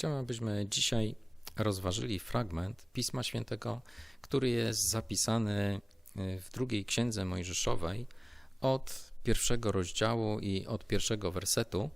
Chciałbym, abyśmy dzisiaj rozważyli fragment Pisma Świętego, który jest zapisany y, w drugiej księdze Mojżeszowej od pierwszego rozdziału i od pierwszego wersetu.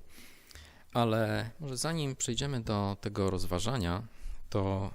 Ale może zanim przejdziemy do tego rozważania, to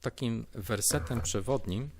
takim wersetem przewodnim,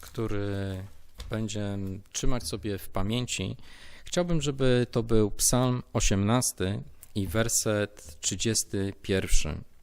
który będzie trzymać sobie w pamięci, chciałbym, żeby to był Psalm 18 i werset 31.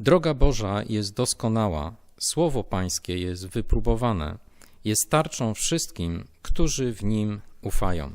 Droga Boża jest doskonała, słowo Pańskie jest wypróbowane, jest tarczą wszystkim, którzy w nim ufają.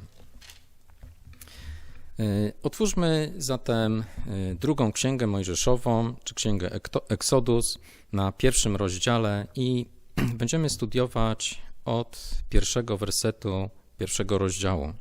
Y, otwórzmy zatem y, drugą księgę Mojżeszową, czy księgę Eksodus na pierwszym rozdziale i będziemy studiować od pierwszego wersetu pierwszego rozdziału.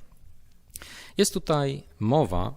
Jest tutaj mowa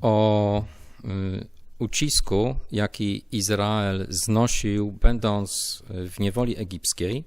o y, ucisku, jaki Izrael znosił, będąc w niewoli egipskiej.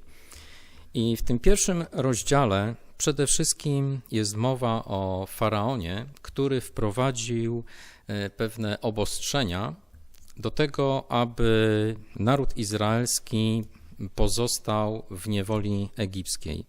I w tym pierwszym rozdziale przede wszystkim jest mowa o faraonie, który wprowadził e, pewne obostrzenia do tego, aby naród izraelski pozostał w niewoli egipskiej.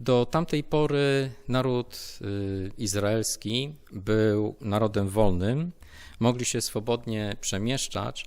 Do tamtej pory naród y, izraelski był narodem wolnym, mogli się swobodnie przemieszczać,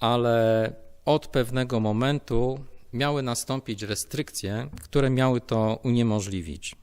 ale od pewnego momentu miały nastąpić restrykcje, które miały to uniemożliwić.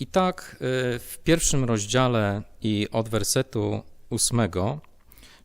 I tak y, w pierwszym rozdziale i od wersetu ósmego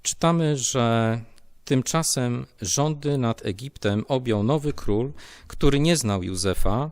czytamy, że tymczasem rządy nad Egiptem objął nowy król, który nie znał Józefa.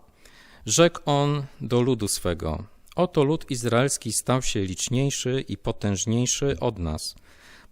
Rzekł on do ludu swego: Oto lud izraelski stał się liczniejszy i potężniejszy od nas.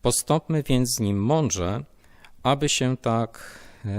Postąpmy więc z nim mądrze, aby się tak e,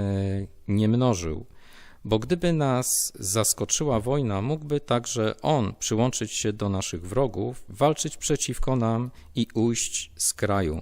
nie mnożył. Bo gdyby nas zaskoczyła wojna, mógłby także on przyłączyć się do naszych wrogów, walczyć przeciwko nam i ujść z kraju.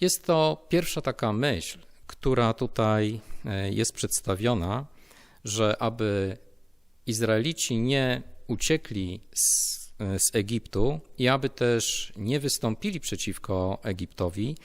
Jest to pierwsza taka myśl, która tutaj e, jest przedstawiona, że aby Izraelici nie uciekli z z Egiptu i aby też nie wystąpili przeciwko Egiptowi,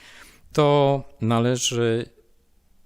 to należy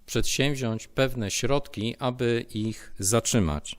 przedsięwziąć pewne środki, aby ich zatrzymać.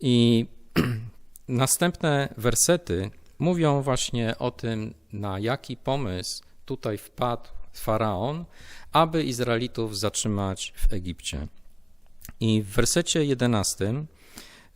I następne wersety mówią właśnie o tym, na jaki pomysł tutaj wpadł faraon, aby Izraelitów zatrzymać w Egipcie. I w wersecie 11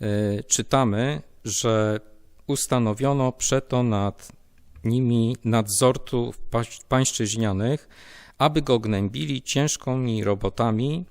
y, czytamy, że ustanowiono przeto nad nimi nadzorców pańszczyźnianych, aby go gnębili ciężkimi robotami.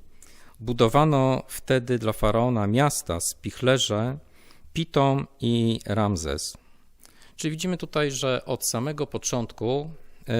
Budowano wtedy dla faraona miasta spichlerze, Pitom i Ramzes. Czyli widzimy tutaj, że od samego początku e,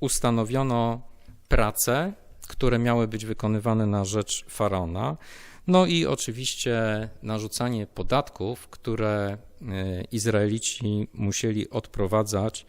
ustanowiono prace, które miały być wykonywane na rzecz faraona. No i oczywiście narzucanie podatków, które e, Izraelici musieli odprowadzać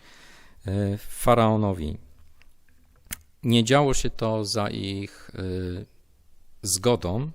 e, faraonowi. Nie działo się to za ich e, zgodą,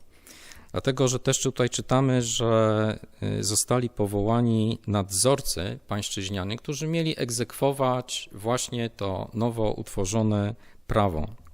dlatego że też tutaj czytamy, że zostali powołani nadzorcy pańszczyźniany, którzy mieli egzekwować właśnie to nowo utworzone prawo.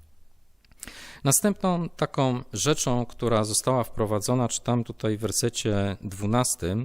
Następną taką rzeczą, która została wprowadzona, czytam tutaj w wersecie 12,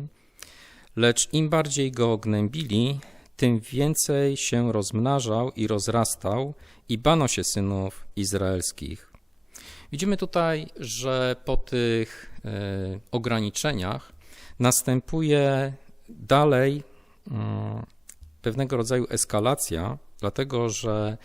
lecz im bardziej go gnębili, tym więcej się rozmnażał i rozrastał i bano się synów izraelskich. Widzimy tutaj, że po tych e, ograniczeniach następuje dalej mm, pewnego rodzaju eskalacja, dlatego że,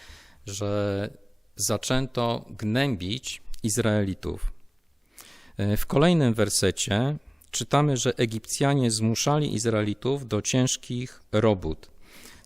że zaczęto gnębić Izraelitów. E, w kolejnym wersecie czytamy, że Egipcjanie zmuszali Izraelitów do ciężkich robót.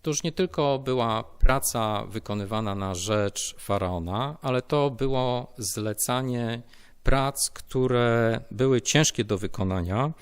To już nie tylko była praca wykonywana na rzecz faraona, ale to było zlecanie prac, które były ciężkie do wykonania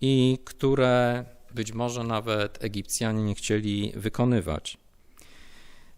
i które być może nawet Egipcjanie nie chcieli wykonywać.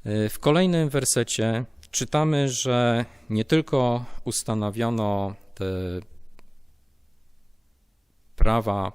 E, w kolejnym wersecie czytamy, że nie tylko ustanowiono te prawa,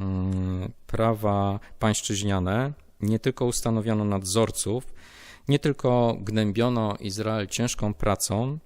mm, prawa pańszczyźniane, nie tylko ustanowiono nadzorców, nie tylko gnębiono Izrael ciężką pracą,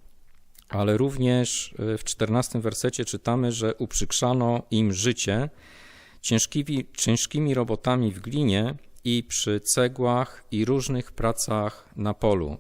ale również y, w czternastym wersecie czytamy, że uprzykrzano im życie ciężkimi, ciężkimi robotami w glinie i przy cegłach i różnych pracach na polu.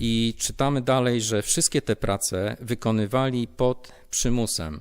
I czytamy dalej, że wszystkie te prace wykonywali pod przymusem.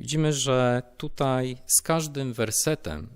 Widzimy, że tutaj z każdym wersetem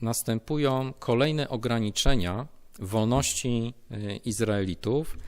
następują kolejne ograniczenia wolności y, Izraelitów,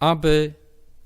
aby,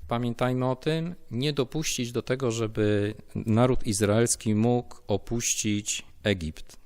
pamiętajmy o tym, nie dopuścić do tego, żeby naród izraelski mógł opuścić Egipt.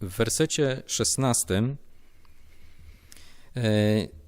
W wersecie 16 y,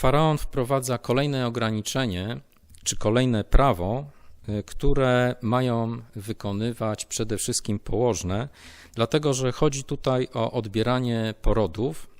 faraon wprowadza kolejne ograniczenie, czy kolejne prawo, y, które mają wykonywać przede wszystkim położne, dlatego że chodzi tutaj o odbieranie porodów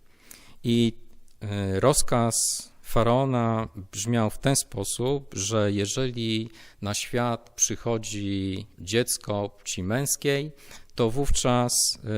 i e, rozkaz faraona brzmiał w ten sposób, że jeżeli na świat przychodzi dziecko płci męskiej, to wówczas e,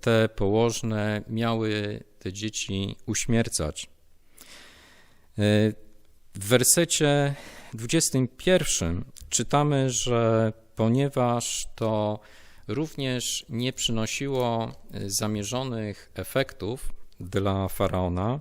te położne miały te dzieci uśmiercać. W wersecie 21 czytamy, że ponieważ to również nie przynosiło zamierzonych efektów, dla faraona,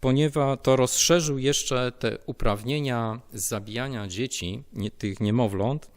ponieważ to rozszerzył jeszcze te uprawnienia zabijania dzieci, nie, tych niemowląt,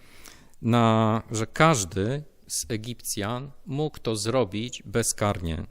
na, że każdy z Egipcjan mógł to zrobić bezkarnie.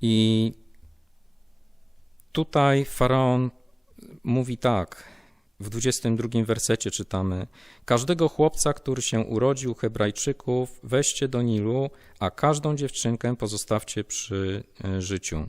I tutaj faraon mówi tak, w 22 wersecie czytamy: Każdego chłopca, który się urodził Hebrajczyków, weźcie do Nilu, a każdą dziewczynkę pozostawcie przy e, życiu.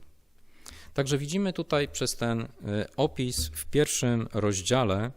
Także widzimy tutaj przez ten e, opis w pierwszym rozdziale,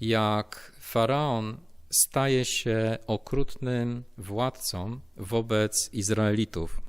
jak faraon staje się okrutnym władcą wobec Izraelitów.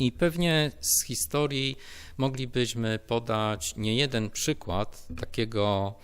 I pewnie z historii moglibyśmy podać nie jeden przykład takiego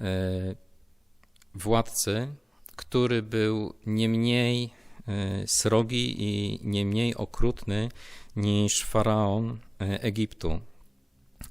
E, władcy, który był nie mniej e, srogi i nie mniej okrutny niż faraon e, Egiptu.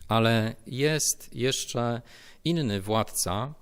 Ale jest jeszcze inny władca,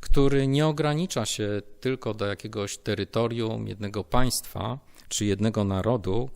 który nie ogranicza się tylko do jakiegoś terytorium, jednego państwa czy jednego narodu,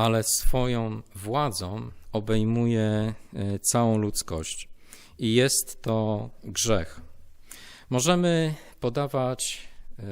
ale swoją władzą obejmuje całą ludzkość. I jest to grzech. Możemy podawać e,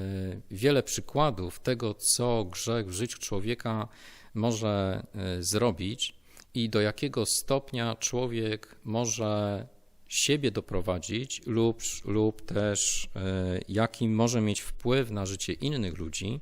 wiele przykładów tego, co grzech w życiu człowieka może e, zrobić i do jakiego stopnia człowiek może siebie doprowadzić lub, lub też e, jaki może mieć wpływ na życie innych ludzi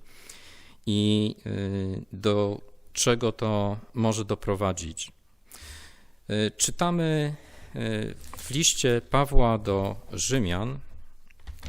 i do czego to może doprowadzić. Czytamy w liście Pawła do Rzymian,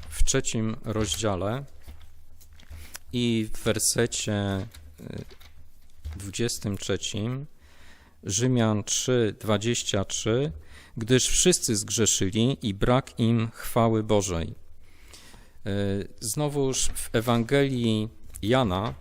w trzecim rozdziale i w wersecie 23 y, Rzymian 3, 23 gdyż wszyscy zgrzeszyli i brak im chwały Bożej. Znowuż w Ewangelii Jana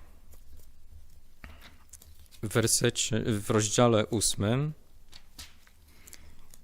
w, wersecie, w rozdziale 8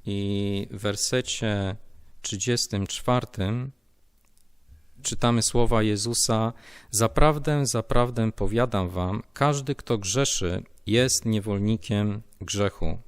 i w wersecie 34 czytamy słowa Jezusa: Zaprawdę, zaprawdę powiadam wam, każdy, kto grzeszy, jest niewolnikiem grzechu.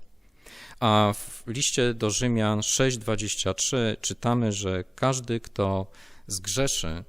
A w liście do Rzymian 6:23 czytamy, że każdy, kto zgrzeszy,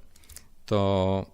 to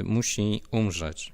y, musi umrzeć.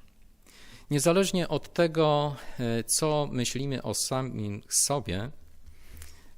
Niezależnie od tego, y, co myślimy o samym sobie,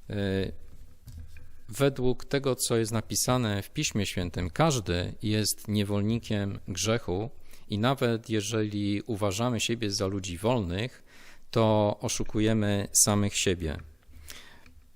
y, według tego, co jest napisane w Piśmie Świętym, każdy jest niewolnikiem grzechu i nawet jeżeli uważamy siebie za ludzi wolnych, to oszukujemy samych siebie.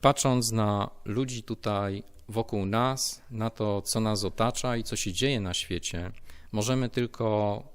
Patrząc na ludzi tutaj wokół nas, na to, co nas otacza i co się dzieje na świecie, możemy tylko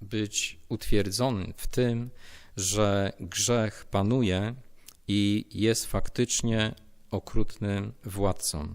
być utwierdzony w tym, że grzech panuje i jest faktycznie okrutnym władcą.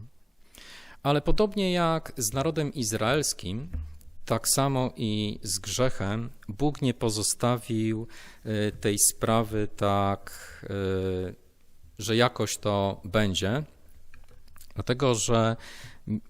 Ale podobnie jak z narodem izraelskim, tak samo i z grzechem Bóg nie pozostawił e, tej sprawy tak e, że jakoś to będzie, dlatego że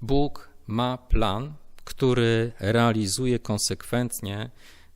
Bóg ma plan, który realizuje konsekwentnie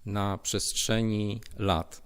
na przestrzeni lat.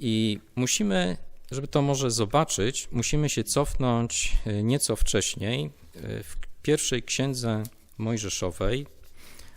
I musimy, żeby to może zobaczyć, musimy się cofnąć e, nieco wcześniej, e, w pierwszej księdze Mojżeszowej,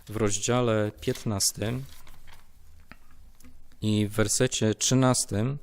w rozdziale 15 i w wersecie 13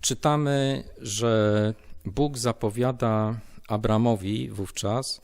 czytamy, że Bóg zapowiada Abramowi wówczas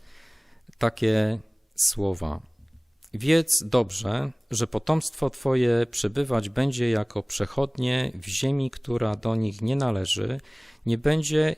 takie słowa. Wiedz dobrze, że potomstwo Twoje przebywać będzie jako przechodnie w ziemi, która do nich nie należy, nie będzie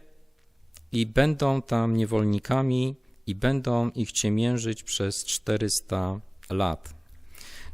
i będą tam niewolnikami i będą ich ciemiężyć przez 400 lat.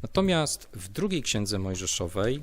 Natomiast w drugiej księdze Mojżeszowej,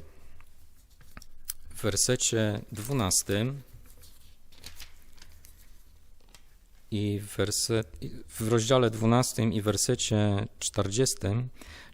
w wersecie 12 i w, werset, w rozdziale 12 i wersecie 40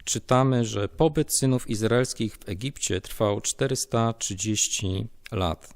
czytamy, że pobyt synów izraelskich w Egipcie trwał 430 lat.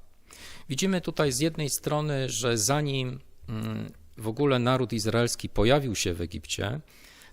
Widzimy tutaj z jednej strony, że zanim mm, w ogóle naród izraelski pojawił się w Egipcie,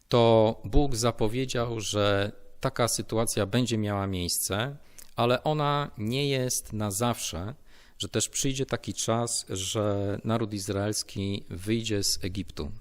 to Bóg zapowiedział, że taka sytuacja będzie miała miejsce, ale ona nie jest na zawsze, że też przyjdzie taki czas, że naród izraelski wyjdzie z Egiptu.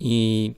I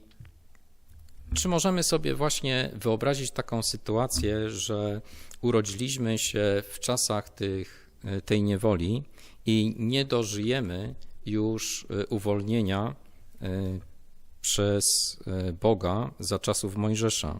czy możemy sobie właśnie wyobrazić taką sytuację, że urodziliśmy się w czasach tych, tej niewoli i nie dożyjemy już e, uwolnienia e, przez e, Boga za czasów Mojżesza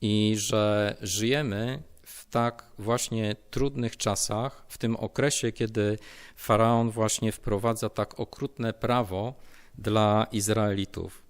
i że żyjemy w tak właśnie trudnych czasach, w tym okresie, kiedy faraon właśnie wprowadza tak okrutne prawo dla Izraelitów.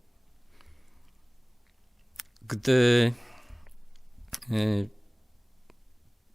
Gdy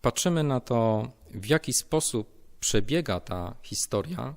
patrzymy na to, w jaki sposób przebiega ta historia,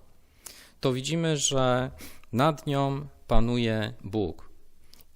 to widzimy, że nad nią panuje Bóg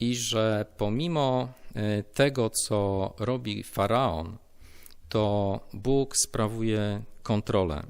i że pomimo e, tego, co robi faraon, to Bóg sprawuje kontrolę.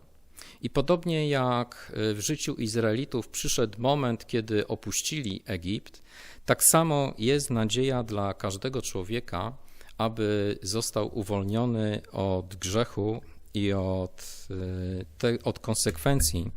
I podobnie jak e, w życiu Izraelitów przyszedł moment, kiedy opuścili Egipt, tak samo jest nadzieja dla każdego człowieka, aby został uwolniony od grzechu i od, e, te, od konsekwencji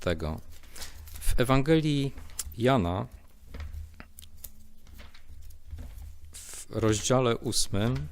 tego. W Ewangelii Jana w rozdziale ósmym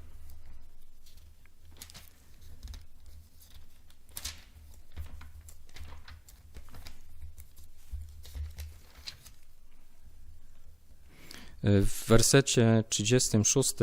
W wersecie 36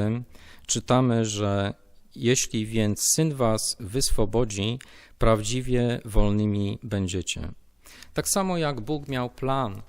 czytamy, że jeśli więc syn was wyswobodzi, prawdziwie wolnymi będziecie. Tak samo jak Bóg miał plan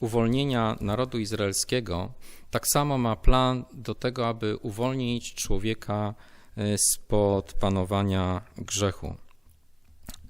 uwolnienia narodu izraelskiego, tak samo ma plan do tego, aby uwolnić człowieka e, spod panowania grzechu.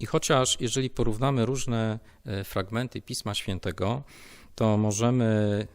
I chociaż jeżeli porównamy różne e, fragmenty Pisma Świętego, to możemy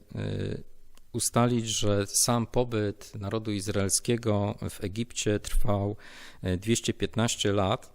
ustalić, że sam pobyt narodu izraelskiego w Egipcie trwał 215 lat.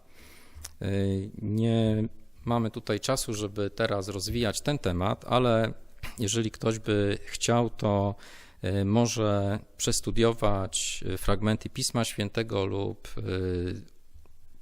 Nie mamy tutaj czasu, żeby teraz rozwijać ten temat, ale jeżeli ktoś by chciał, to e, może przestudiować e, fragmenty Pisma Świętego lub e,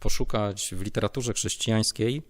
poszukać w literaturze chrześcijańskiej,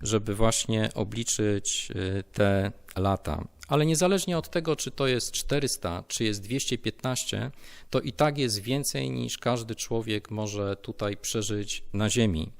żeby właśnie obliczyć te lata. Ale niezależnie od tego, czy to jest 400, czy jest 215, to i tak jest więcej niż każdy człowiek może tutaj przeżyć na ziemi.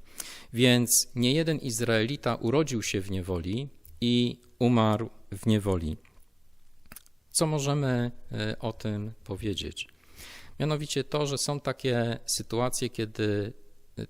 Więc nie jeden Izraelita urodził się w niewoli i umarł w niewoli. Co możemy e, o tym powiedzieć? Mianowicie to, że są takie sytuacje, kiedy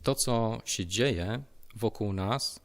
to, co się dzieje wokół nas,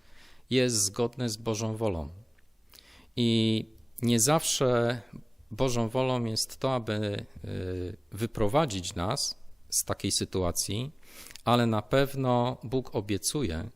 jest zgodne z Bożą wolą. I nie zawsze Bożą wolą jest to, aby e, wyprowadzić nas z takiej sytuacji, ale na pewno Bóg obiecuje,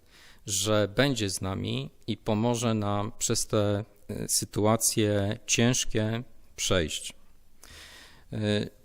że będzie z nami i pomoże nam przez te e, sytuacje ciężkie przejść. E,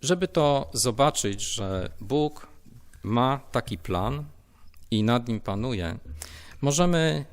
żeby to zobaczyć, że Bóg ma taki plan i nad nim panuje, możemy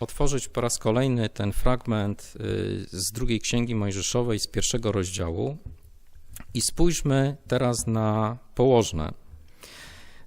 otworzyć po raz kolejny ten fragment y, z drugiej księgi Mojżeszowej, z pierwszego rozdziału i spójrzmy teraz na położne.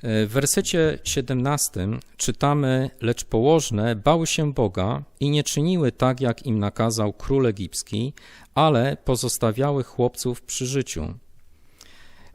W wersecie 17 czytamy: Lecz położne bały się Boga i nie czyniły tak, jak im nakazał król egipski, ale pozostawiały chłopców przy życiu.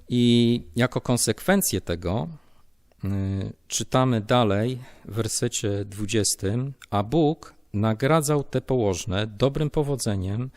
I jako konsekwencję tego y, czytamy dalej w wersecie 20: A Bóg nagradzał te położne dobrym powodzeniem,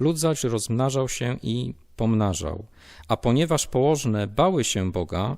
lud zaś rozmnażał się i pomnażał. A ponieważ położne bały się Boga,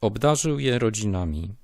obdarzył je rodzinami.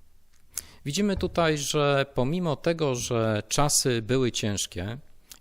Widzimy tutaj, że pomimo tego, że czasy były ciężkie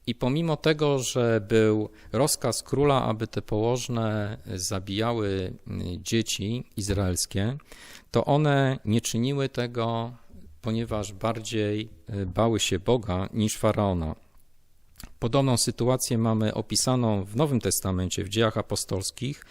i pomimo tego, że był rozkaz króla, aby te położne zabijały mm, dzieci izraelskie, to one nie czyniły tego, ponieważ bardziej e, bały się Boga niż faraona. Podobną sytuację mamy opisaną w Nowym Testamencie, w dziejach apostolskich,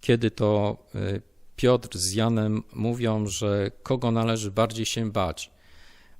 kiedy to e, Piotr z Janem mówią, że kogo należy bardziej się bać: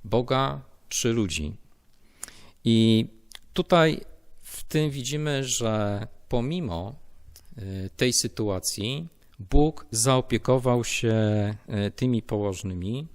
Boga czy ludzi. I tutaj w tym widzimy, że pomimo y, tej sytuacji Bóg zaopiekował się y, tymi położnymi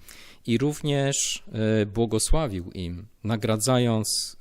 i również y, błogosławił im, nagradzając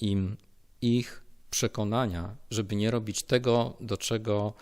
im ich przekonania, żeby nie robić tego, do czego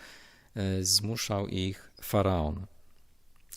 zmuszał ich faraon.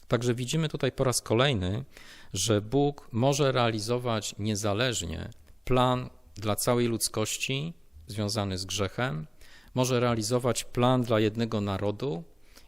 Także widzimy tutaj po raz kolejny, że Bóg może realizować niezależnie plan dla całej ludzkości związany z grzechem, może realizować plan dla jednego narodu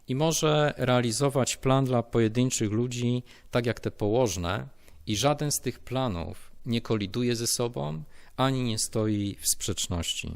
i może realizować plan dla pojedynczych ludzi, tak jak te położne, i żaden z tych planów nie koliduje ze sobą ani nie stoi w sprzeczności.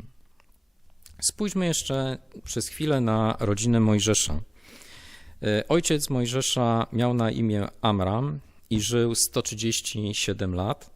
Spójrzmy jeszcze przez chwilę na rodzinę Mojżesza. E, ojciec Mojżesza miał na imię Amram i żył 137 lat.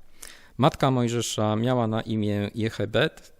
Matka Mojżesza miała na imię Jechebet,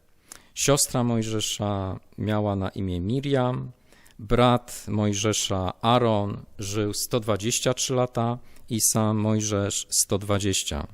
siostra Mojżesza miała na imię Miriam, brat Mojżesza Aaron żył 123 lata i sam Mojżesz 120.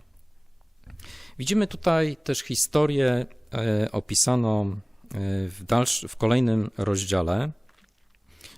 Widzimy tutaj też historię e, opisaną e, w, dalszy, w kolejnym rozdziale.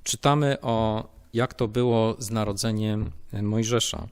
Czytamy o jak to było z narodzeniem Mojżesza.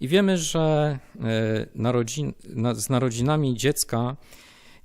I wiemy, że e, narodzin, z narodzinami dziecka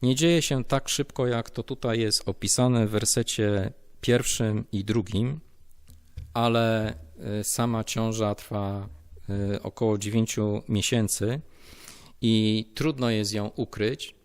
nie dzieje się tak szybko, jak to tutaj jest opisane w wersecie pierwszym i drugim, ale e, sama ciąża trwa e, około 9 miesięcy i trudno jest ją ukryć,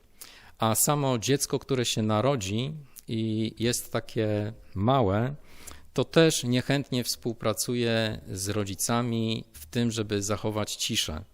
a samo dziecko, które się narodzi i jest takie małe, to też niechętnie współpracuje z rodzicami w tym, żeby zachować ciszę.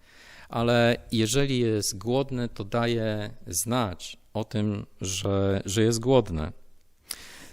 Ale jeżeli jest głodny, to daje znać o tym, że, że jest głodny.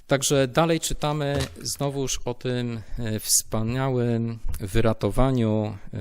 Także dalej czytamy znowuż o tym e, wspaniałym wyratowaniu, e,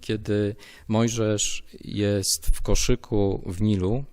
kiedy Mojżesz jest w koszyku w Nilu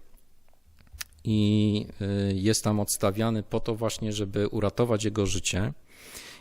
i e, jest tam odstawiany po to właśnie, żeby uratować jego życie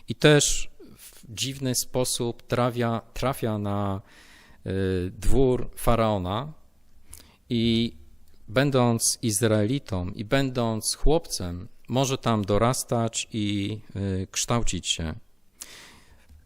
i też w dziwny sposób trafia, trafia na y, dwór faraona i będąc Izraelitą i będąc chłopcem, może tam dorastać i y, kształcić się.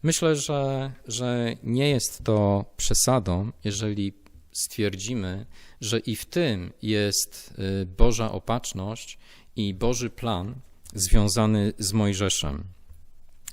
Myślę, że, że nie jest to przesadą, jeżeli stwierdzimy, że i w tym jest y, Boża opatrzność i Boży plan związany z Mojżeszem.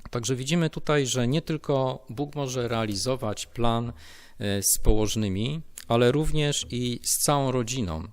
Także widzimy tutaj, że nie tylko Bóg może realizować plan e, z położnymi, ale również i z całą rodziną,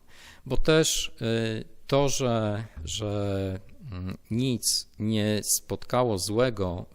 bo też e, to, że, że mm, nic nie spotkało złego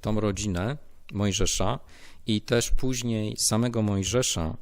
tą rodzinę Mojżesza i też później samego Mojżesza,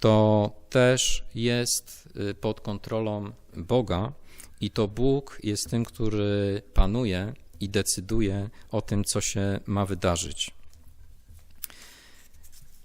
to też jest pod kontrolą Boga i to Bóg jest tym, który panuje i decyduje o tym, co się ma wydarzyć.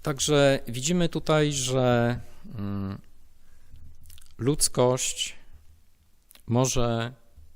Także widzimy tutaj, że mm, ludzkość może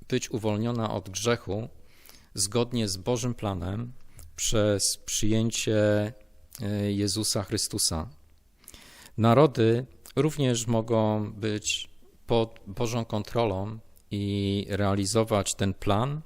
być uwolniona od grzechu zgodnie z Bożym planem przez przyjęcie e, Jezusa Chrystusa. Narody również mogą być pod Bożą kontrolą i realizować ten plan,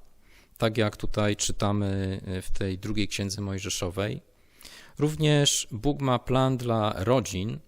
tak jak tutaj czytamy w tej drugiej księdze Mojżeszowej. Również Bóg ma plan dla rodzin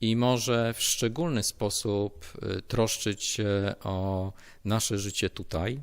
i może w szczególny sposób y, troszczyć się o nasze życie tutaj.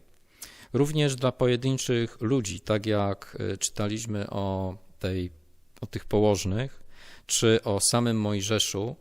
Również dla pojedynczych ludzi, tak jak y, czytaliśmy o, tej, o tych położnych, czy o samym Mojżeszu,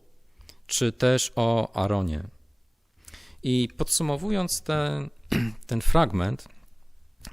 czy też o Aaronie. I podsumowując ten, ten fragment,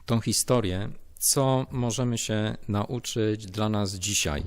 tą historię, co możemy się nauczyć dla nas dzisiaj?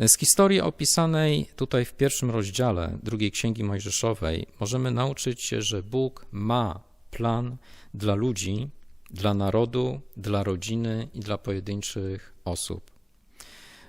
Z historii opisanej tutaj w pierwszym rozdziale drugiej Księgi Mojżeszowej możemy nauczyć się, że Bóg ma plan dla ludzi, dla narodu, dla rodziny i dla pojedynczych osób.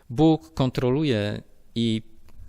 Bóg kontroluje i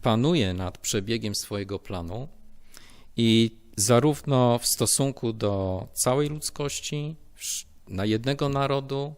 panuje nad przebiegiem swojego planu i zarówno w stosunku do całej ludzkości, na jednego narodu,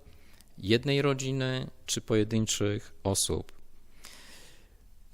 jednej rodziny czy pojedynczych osób.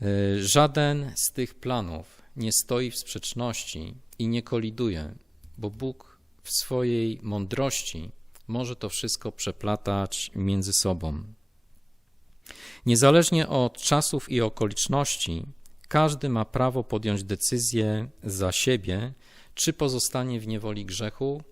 E, żaden z tych planów nie stoi w sprzeczności i nie koliduje, bo Bóg w swojej mądrości może to wszystko przeplatać między sobą. Niezależnie od czasów i okoliczności, każdy ma prawo podjąć decyzję za siebie, czy pozostanie w niewoli grzechu,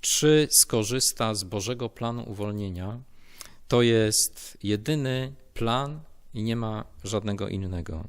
czy skorzysta z Bożego planu uwolnienia. To jest jedyny plan i nie ma żadnego innego.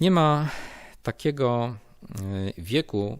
Nie ma takiego e, wieku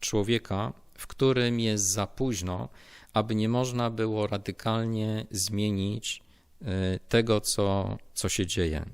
człowieka, w którym jest za późno, aby nie można było radykalnie zmienić e, tego, co, co się dzieje.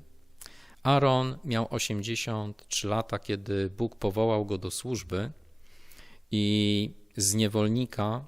Aaron miał 83 lata, kiedy Bóg powołał go do służby i z niewolnika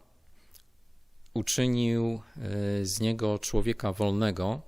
uczynił e, z niego człowieka wolnego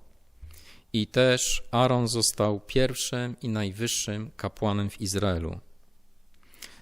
i też Aaron został pierwszym i najwyższym kapłanem w Izraelu.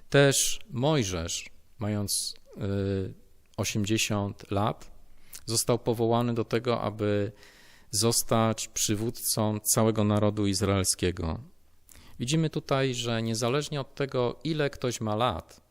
Też Mojżesz, mając 80 e, lat, został powołany do tego, aby zostać przywódcą całego narodu izraelskiego. Widzimy tutaj, że niezależnie od tego, ile ktoś ma lat,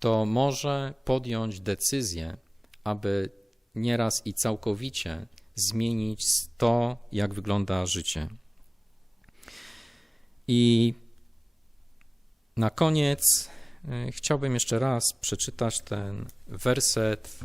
to może podjąć decyzję, aby nieraz i całkowicie zmienić to, jak wygląda życie. I na koniec chciałbym jeszcze raz przeczytać ten werset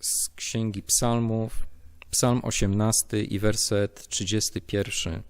z Księgi Psalmów, Psalm 18 i werset 31.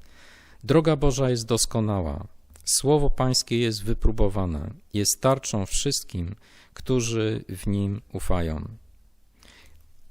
Droga Boża jest doskonała, słowo Pańskie jest wypróbowane, jest tarczą wszystkim, którzy w nim ufają.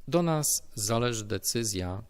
Do nas zależy decyzja,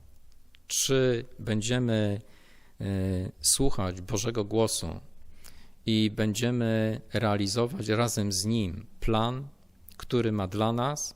czy będziemy e, słuchać Bożego głosu i będziemy realizować razem z Nim plan, który ma dla nas,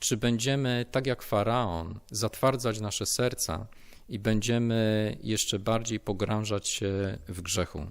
czy będziemy, tak jak faraon, zatwardzać nasze serca i będziemy jeszcze bardziej pogrążać się w grzechu.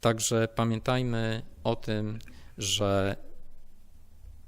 Także pamiętajmy o tym, że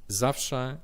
zawsze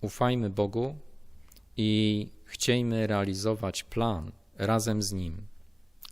ufajmy Bogu i chciejmy realizować plan razem z Nim.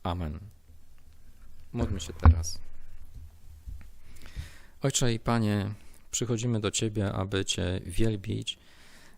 Amen. Módlmy się teraz. Ojcze i Panie, przychodzimy do Ciebie, aby Cię wielbić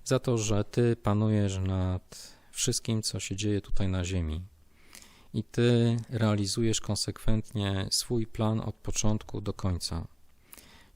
za to, że Ty panujesz nad wszystkim, co się dzieje tutaj na ziemi. I Ty realizujesz konsekwentnie swój plan od początku do końca.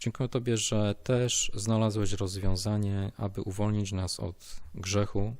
Dziękuję Tobie, że też znalazłeś rozwiązanie, aby uwolnić nas od grzechu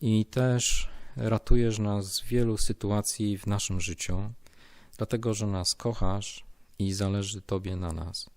i też ratujesz nas z wielu sytuacji w naszym życiu, dlatego że nas kochasz i zależy Tobie na nas.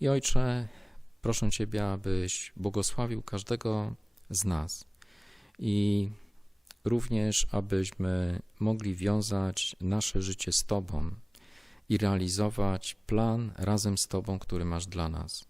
I Ojcze, proszę Ciebie, abyś błogosławił każdego z nas i również abyśmy mogli wiązać nasze życie z Tobą i realizować plan razem z Tobą, który masz dla nas,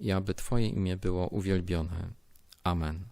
i aby Twoje imię było uwielbione. Amen.